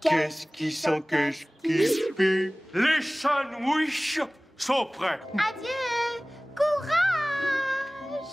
Qu'est-ce qui sent, qu'est-ce qui pue Les sandwichs sont prêts. Adieu Courage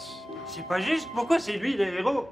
C'est pas juste, pourquoi c'est lui le héros?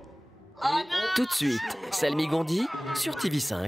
Tout de suite, Salmi Gondi sur TV5.